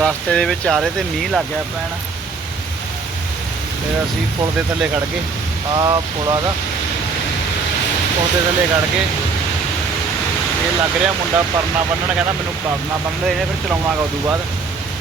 ਰਸਤੇ ਦੇ ਵਿੱਚ ਆ ਰਹੇ ਤੇ ਮੀਂਹ ਲੱਗ ਗਿਆ ਪੈਣ। ਫਿਰ ਅਸੀਂ ਪੁਲ ਦੇ ਥੱਲੇ ਖੜ ਗਏ। ਆ ਪੁਲ ਆਗਾ ਪੁਲ ਦੇ ਥੱਲੇ ਖੜ ਕੇ ਇਹ ਲੱਗ ਰਿਹਾ ਮੁੰਡਾ ਪਰਨਾ ਬੰਨਣ ਕਹਿੰਦਾ ਮੈਨੂੰ ਪਰਨਾ ਬੰਨ ਦੇ ਇਹਨੇ ਫਿਰ ਚਲਾਉਣਾਗਾ ਉਦੋਂ ਬਾਅਦ।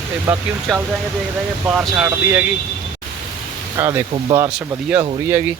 ਤੇ ਬਾਕੀ ਹੁਣ ਚੱਲ ਜਾਾਂਗੇ ਦੇਖਦੇ ਕਿ ਬਾਰਿਸ਼ ਹਟਦੀ ਹੈਗੀ। ਆ ਦੇਖੋ ਬਾਰਿਸ਼ ਵਧੀਆ ਹੋ ਰਹੀ ਹੈਗੀ।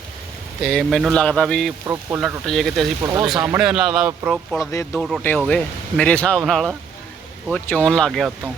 ਤੇ ਮੈਨੂੰ ਲੱਗਦਾ ਵੀ ਉੱਪਰੋਂ ਪੁਲ ਨਾ ਟੁੱਟ ਜਾਏਗਾ ਤੇ ਅਸੀਂ ਪੁਲ ਉਹ ਸਾਹਮਣੇ ਲੱਗਦਾ ਉੱਪਰੋਂ ਪੁਲ ਦੇ ਦੋ ਟੋਟੇ ਹੋ ਗਏ ਮੇਰੇ ਹਿਸਾਬ ਨਾਲ ਉਹ ਚੋਣ ਲੱਗ ਗਿਆ ਉੱਤੋਂ।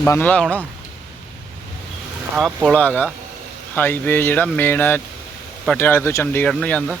ਬੰਨ ਲਾ ਹੁਣ। ਆਹ ਪੁਲ ਹੈਗਾ। ਹਾਈਵੇ ਜਿਹੜਾ ਮੇਨ ਹੈ, ਪਟਿਆਲੇ ਤੋਂ ਚੰਡੀਗੜ੍ਹ ਨੂੰ ਜਾਂਦਾ।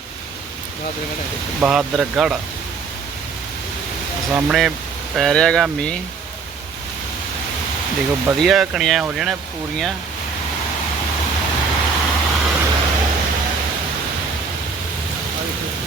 ਬਹਾਦਰਗੜ੍ਹ। ਸਾਹਮਣੇ ਪੈ ਰਿਹਾ ਹੈਗਾ ਮੀਂਹ। ਦੇਖੋ, ਵਧੀਆ ਕਣੀਆਂ ਹੋ ਰਹੀਆਂ ਨੇ ਪੂਰੀਆਂ।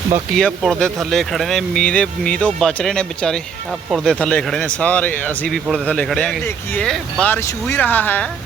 ਬਾਕੀ ਆ ਪੁਲ ਦੇ ਥੱਲੇ ਖੜੇ ਨੇ ਮੀਂਹ ਦੇ ਮੀਂਹ ਤੋਂ ਬਚ ਰਹੇ ਨੇ ਵਿਚਾਰੇ। ਆ ਪੁਲ ਦੇ ਥੱਲੇ ਖੜੇ ਨੇ ਸਾਰੇ ਅਸੀਂ ਵੀ ਪੁਲ ਦੇ ਥੱਲੇ ਖੜੇ ਆਂਗੇ। ਦੇਖੀਏ بارش ਹੋ ਰਹਾ ਹੈ।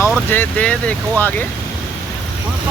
ਔਰ ਜੇ ਦੇ ਦੇਖੋ ਆਗੇ।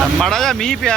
ਮਾੜਾ ਜਿਹਾ ਮੀਂਹ ਪਿਆ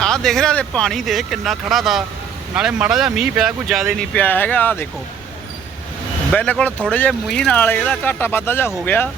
ਆ ਦੇਖ ਰਿਹਾ ਤੇ ਪਾਣੀ ਦੇਖ ਕਿੰਨਾ ਖੜਾ ਦਾ। ਨਾਲੇ ਮਾੜਾ ਜਿਹਾ ਮੀਂਹ ਪਿਆ ਕੋਈ ਜ਼ਿਆਦਾ ਨਹੀਂ ਪਿਆ ਹੈਗਾ ਆ ਦੇਖੋ। ਬਿਲਕੁਲ ਥੋੜੇ ਜਿਹੇ ਮੀਂਹ ਨਾਲ ਇਹਦਾ ਘਾਟਾ ਵਾਧਾ ਜਿਹਾ ਹੋ ਗਿਆ।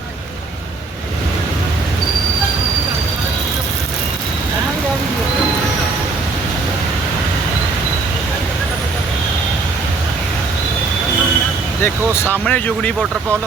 ਦੇਖੋ, ਸਾਹਮਣੇ ਜੁਗਨੀ ਵਾਟਰਫਾਲ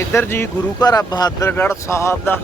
ਇੱਧਰ ਜੀ ਗੁਰੂ ਘਰ ਆ, ਬਹਾਦਰਗੜ੍ਹ ਸਾਹਿਬ ਦਾ।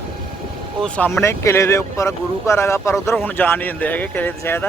ਉਹ ਸਾਹਮਣੇ ਕਿਲੇ ਦੇ ਉੱਪਰ ਗੁਰੂ ਘਰ ਹੈਗਾ, ਪਰ ਉਧਰ ਹੁਣ ਜਾਣ ਨਹੀਂ ਦਿੰਦੇ ਹੈਗੇ ਕਿਲੇ ਤੇ ਸ਼ਾਇਦ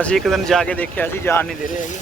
ਅਸੀਂ ਇੱਕ ਦਿਨ ਜਾ ਕੇ ਦੇਖਿਆ ਸੀ ਜਾਣ ਨਹੀਂ ਦੇ ਰਹੇ ਹੈਗੇ।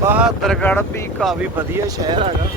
ਬਹਾਦਰਗੜ੍ਹ ਵੀ ਕਾਫੀ ਵਧੀਆ ਸ਼ਹਿਰ ਹੈਗਾ।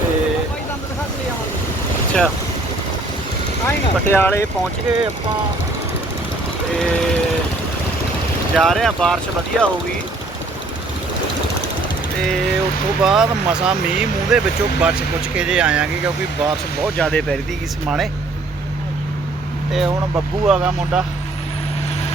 ਤੇ ਅੱਛਾ, ਪਟਿਆਲੇ ਪਹੁੰਚ ਗਏ ਆਪਾਂ। ਜਾ ਰਹੇ ਆ, ਬਾਰਿਸ਼ ਵਧੀਆ ਹੋ ਗਈ। ਤੇ ਉਸ ਤੋਂ ਬਾਅਦ ਮਸਾ ਮੀਂਹ ਮੂੰਹ ਦੇ ਵਿੱਚੋਂ ਬਚ ਕੁਚ ਕੇ ਜੇ ਆਇਆਂਗੇ, ਕਿਉਂਕਿ ਬਾਰਿਸ਼ ਬਹੁਤ ਜ਼ਿਆਦਾ ਪੈ ਰਹੀ ਸੀ ਸਮਾਣੇ ਤੇ ਹੁਣ ਬੱਬੂ ਆਗਾ ਮੁੰਡਾ।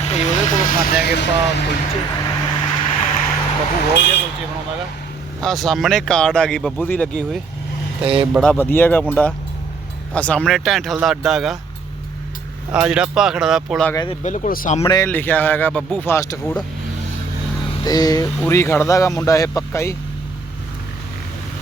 ਤੇ ਉਹਦੇ ਕੋਲ ਖਾਂਦਿਆਂਗੇ ਆਪਾਂ ਕੁਲਚੇ। ਬੱਬੂ ਬਹੁਤ ਵਧੀਆ ਕੁਲਚੇ ਬਣਾਉਂਦਾਗਾ ਆ ਸਾਹਮਣੇ ਕਾਰਡ ਆ ਗਈ, ਬੱਬੂ ਦੀ ਲੱਗੀ ਹੋਈ। ਤੇ ਬੜਾ ਵਧੀਆ ਹੈਗਾ ਮੁੰਡਾ। ਆ ਸਾਹਮਣੇ ਢੈਂਠਲ ਦਾ ਅੱਡਾ ਹੈਗਾ ਆ ਜਿਹੜਾ ਭਾਖੜਾ ਦਾ ਪੁਲ ਹੈਗਾ ਇਹਦੇ ਬਿਲਕੁਲ ਸਾਹਮਣੇ ਲਿਖਿਆ ਹੋਇਆ ਹੈਗਾ ਬੱਬੂ ਫਾਸਟ ਫੂਡ। ਤੇ ਉਰੀ ਖੜਦਾ ਹੈਗਾ ਮੁੰਡਾ ਇਹ ਪੱਕਾ ਹੀ।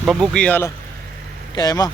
ਬੱਬੂ, ਕੀ ਹਾਲ ਕਾਇਮ ਆ?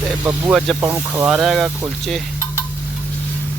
ਤੇ ਬੱਬੂ ਅੱਜ ਆਪਾਂ ਨੂੰ ਖਵਾ ਰਿਹਾ ਹੈਗਾ ਕੁਲਚੇ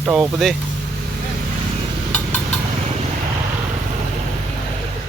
ਟੌਪ ਦੇ।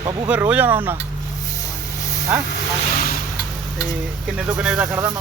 ਬੱਬੂ, ਫਿਰ ਰੋਜ਼ ਆਉਣਾ ਹੁੰਦਾ ਹਾਂ? ਤੇ ਕਿੰਨੇ ਤੋਂ ਕਿੰਨੇ ਵਜੇ ਤੱਕ ਖੜਦਾ ਹੁੰਦਾ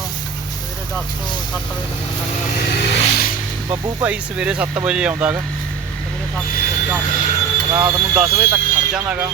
ਸਵੇਰੇ 10 ਤੋਂ 7 ਵਜੇ ਤੱਕ। ਬੱਬੂ ਭਾਈ ਸਵੇਰੇ 7 ਵਜੇ ਆਉਂਦਾ ਹੈਗਾ ਸਵੇਰੇ 7 ਤੋਂ 10 ਵਜੇ ਰਾਤ ਨੂੰ 10 ਵਜੇ ਤੱਕ ਖੜ ਜਾਂਦਾਗਾ।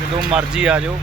ਜਦੋਂ ਮਰਜ਼ੀ ਆ ਜਾਓ।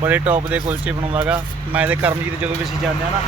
ਬੜੇ ਟੌਪ ਦੇ ਕੁਲਚੇ ਬਣਾਉਂਦਾਗਾ। ਮੈਂ ਤੇ ਕਰਮਜੀਤ ਜਦੋਂ ਵੀ ਅਸੀਂ ਜਾਂਦੇ ਆ ਨਾ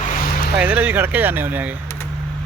ਤਾਂ ਇਹਦੇ ਲਈ ਵੀ ਖੜ ਕੇ ਜਾਂਦੇ ਹੁੰਦੇ ਆਗੇ।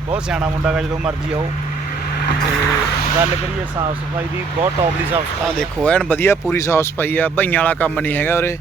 ਬਹੁਤ ਸਿਆਣਾ ਮੁੰਡਾ ਗਾ ਜਦੋਂ ਮਰਜ਼ੀ ਆਓ। ਤੇ ਗੱਲ ਕਰੀਏ ਸਾਫ਼ ਸਫ਼ਾਈ ਦੀ ਬਹੁਤ ਟੌਪ ਦੀ ਸਾਫ਼ ਸਫ਼ਾਈ। ਆ ਦੇਖੋ ਐਨ ਵਧੀਆ ਪੂਰੀ ਸਾਫ਼ ਸਫ਼ਾਈ ਆ। ਭਈਆਂ ਵਾਲਾ ਕੰਮ ਨਹੀਂ ਹੈਗਾ ਉਰੇ।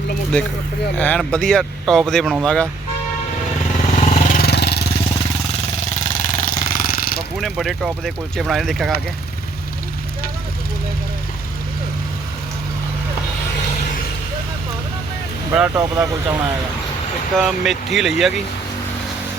ਦੇਖੋ ਐਨ ਵਧੀਆ ਟੌਪ ਦੇ ਬਣਾਉਂਦਾਗਾ। ਬੱਬੂ ਨੇ ਬੜੇ ਟੌਪ ਦੇ ਕੁਲਚੇ ਬਣਾਏ ਨੇ ਦੇਖਿਆ ਖਾ ਕੇ ਬੜਾ ਟੌਪ ਦਾ ਕੁਲਚਾ ਬਣਾਇਆ ਹੈਗਾ। ਇੱਕ ਮੇਥੀ ਲਈ ਹੈਗੀ।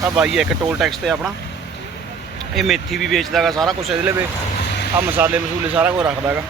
ਆ ਬਾਈ ਇੱਕ ਟੋਲ ਟੈਕਸ ਤੇ ਆਪਣਾ। ਇਹ ਮੇਥੀ ਵੀ ਵੇਚਦਾ ਹੈਗਾ ਸਾਰਾ ਕੁਝ ਇਹਦੇ ਲਵੇ ਆ ਮਸਾਲੇ ਮਸੂਲੇ ਸਾਰਾ ਕੁਝ ਰੱਖਦਾ ਹੈਗਾ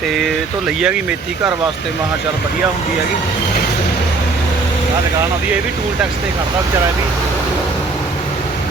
ਤੇ ਇਹ ਤੋਂ ਲਈ ਹੈਗੀ ਮੇਥੀ ਘਰ ਵਾਸਤੇ ਮਹਾ ਚੱਲ ਵਧੀਆ ਹੁੰਦੀ ਹੈਗੀ। ਆ ਦੁਕਾਨ ਆਉਂਦੀ ਇਹ ਵੀ ਟੂਲ ਟੈਕਸ ਤੇ ਖੜਦਾ ਵਿਚਾਰਾ ਵੀ।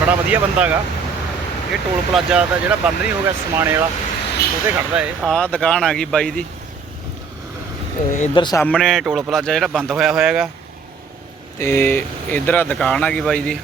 ਬੜਾ ਵਧੀਆ ਬੰਦਾ ਹੈਗਾ। ਇਹ ਟੋਲ ਪਲਾਜ਼ਾ ਦਾ ਜਿਹੜਾ ਬੰਦ ਨਹੀਂ ਹੋ ਗਿਆ ਸਮਾਣੇ ਵਾਲਾ ਉਹਦੇ ਖੜਦਾ ਇਹ। ਆਹ ਦੁਕਾਨ ਆ ਗਈ ਬਾਈ ਦੀ। ਤੇ ਇੱਧਰ ਸਾਹਮਣੇ ਟੋਲ ਪਲਾਜ਼ਾ ਜਿਹੜਾ ਬੰਦ ਹੋਇਆ ਹੋਇਆ ਹੈਗਾ। ਤੇ ਇੱਧਰ ਆ ਦੁਕਾਨ ਆ ਗਈ ਬਾਈ ਦੀ।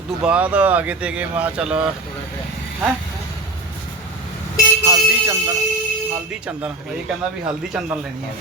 ਉਦੋਂ ਬਾਅਦ ਆਗੇ ਤੇ ਗਏ ਮਾ ਚੱਲ, ਹੈ? ਹਲਦੀ ਚੰਦਨ। ਹਲਦੀ ਚੰਦਨ ਇਹ ਕਹਿੰਦਾ ਵੀ ਹਲਦੀ ਚੰਦਨ ਲੈਣੀ ਹੈ।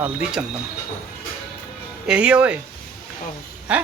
ਹਲਦੀ ਚੰਦਨ। ਇਹੀ ਓਏ? ਹੈ?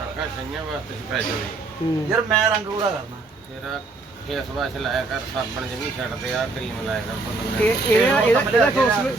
ਆਕਾ ਸੰਿਆ ਵਾਸਤੇ ਸਪੈਸ਼ਲ ਯਾਰ ਮੈਂ ਰੰਗ ਪੂਰਾ ਕਰਨਾ। ਤੇਰਾ ਫੇਸ ਵਾਸ਼ ਲਾਇਆ ਕਰ ਸਾਬਣ ਜਿੰਨੀ ਛੱਡਦੇ ਆ ਕਰੀਮ ਲਾਇਆ ਕਰ ਬੰਦ ਇਹ ਇਹਦਾ। ਇਹਦਾ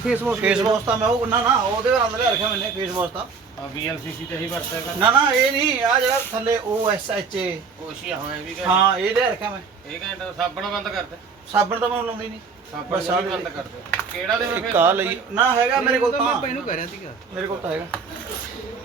ਫੇਸ ਵਾਸ਼ ਫੇਸ ਵਾਸ਼ ਤਾਂ ਮੈਂ ਉਹ ਨਾ ਨਾ ਉਹਦੇ ਨਾਲ ਅੰਦਰ ਰੱਖਿਆ ਮੈਨੇ ਫੇਸ ਵਾਸ਼ ਤਾਂ ਆ ਵੀਐਲਸੀਸੀ ਤੇ ਹੀ ਵਰਤਿਆ ਕਰ। ਨਾ ਨਾ ਇਹ ਨਹੀਂ ਆ ਜਿਹੜਾ ਥੱਲੇ ਉਹ ਐਸ ਐਚ ਏ ਕੋਸ਼ੀਆ ਹੋਇਆ ਵੀ ਕਿ ਹਾਂ ਇਹ ਲੈ ਰੱਖਿਆ ਮੈਂ। ਇਹ ਘੰਟਾ ਸਾਬਣ ਬੰਦ ਕਰ ਦੇ। ਸਾਬਣ ਤਾਂ ਮੈਂ ਲਾਉਂਦੀ ਨਹੀਂ ਸਾਬਣ ਬਸ ਆਹ ਵੀ ਬੰਦ ਕਰ ਦੇ ਕਿਹੜਾ ਦੇ ਇੱਕ ਆ ਲਈ। ਨਾ ਹੈਗਾ ਮੇਰੇ ਕੋਲ ਤਾਂ ਇਹਨੂੰ ਕਰਿਆ ਸੀਗਾ। ਮੇਰੇ ਕੋਲ ਤਾਂ ਹੈਗਾ।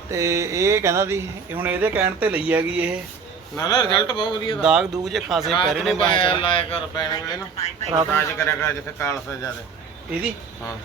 ਤੇ ਇਹ ਕਹਿੰਦਾ ਦੀ ਹੁਣ ਇਹਦੇ ਕਹਿਣ ਤੇ ਲਈ ਹੈਗੀ ਇਹ। ਨਾ ਨਾ ਰਿਜ਼ਲਟ ਬਹੁਤ ਵਧੀਆ ਦਾ। ਦਾਗ ਦੂਗ ਜੇ ਖਾਸੇ ਪੈ ਰਹੇ ਨੇ ਬਾਹਾਂ ਲਾਇਆ ਕਰ ਪੈਣ ਵੇਲੇ ਨਾ। ਰਾਜ ਕਰਿਆ ਕਰ ਜਿੱਥੇ ਕਾਲਸਾ ਜਿਆਦੇ। ਇਹਦੀ? ਹਾਂ।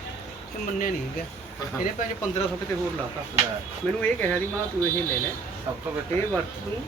ਇਹ ਮੰਨਿਆ ਨਹੀਂ ਗਿਆ ਇਹਨੇ ਭਾਵੇਂ 1500 ਕਿਤੇ ਹੋਰ ਲਾਤਾ। ਲੈ। ਮੈਨੂੰ ਇਹ ਕਿਹਾ ਸੀ ਮਾਂ ਤੂੰ ਇਹ ਲੈ ਲੈ। ਸਭ ਤੋਂ ਇਹ ਵਰਤ ਤੂੰ।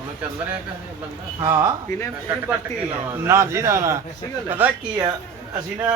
ਹੁਣ ਚੱਲ ਰਿਹਾ ਬੰਦਾ। ਹਾਂ। ਇਹ ਵਰਤੀ ਹੈ ਨਾ ਜੀ ਨਾ ਨਾ। ਸਹੀ ਗੱਲ ਹੈ। ਪਤਾ ਕੀ ਆ ਅਸੀਂ ਨਾ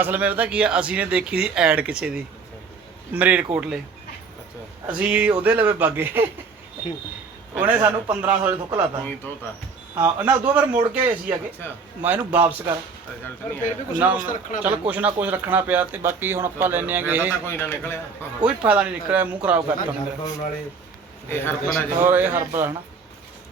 ਅਸਲ ਵਿੱਚ ਪਤਾ ਕੀ ਆ ਅਸੀਂ ਨੇ ਦੇਖੀ ਸੀ ਐਡ ਕਿਸੇ ਦੀ ਮਰੇਰਕੋਟਲੇ। ਅੱਛਾ। ਅਸੀਂ ਉਹਦੇ ਲਵੇ ਬਾਗੇ। ਉਹਨੇ ਸਾਨੂੰ 1500 ਦੇ ਥੁੱਕ ਲਾਤਾ। ਨਹੀਂ ਤੋਤਾ ਹਾਂ ਨਾ ਉਦੋਂ ਵਾਰ ਮੁੜ ਕੇ ਆਏ ਸੀ ਆ ਕੇ ਅੱਛਾ। ਮੈਂ ਇਹਨੂੰ ਵਾਪਸ ਕਰ। ਰਿਜ਼ਲਟ ਨਹੀਂ ਆਇਆ ਨਾ ਤਾਂ ਚਲ ਕੁਛ ਨਾ ਕੁਛ ਰੱਖਣਾ ਪਿਆ ਤੇ ਬਾਕੀ ਹੁਣ ਆਪਾਂ ਲੈਣੇ ਆਗੇ ਇਹ। ਤਾਂ ਕੋਈ ਨਾ ਨਿਕਲਿਆ। ਕੋਈ ਫਾਇਦਾ ਨਹੀਂ ਨਿਕਲਿਆ ਮੂੰਹ ਖਰਾਬ ਕਰਤਾ ਇਹ ਹਰਪਲਾ ਜੀ। ਹੋਰ ਇਹ ਹਰਬਲ ਹਨਾ?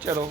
ਚਲੋ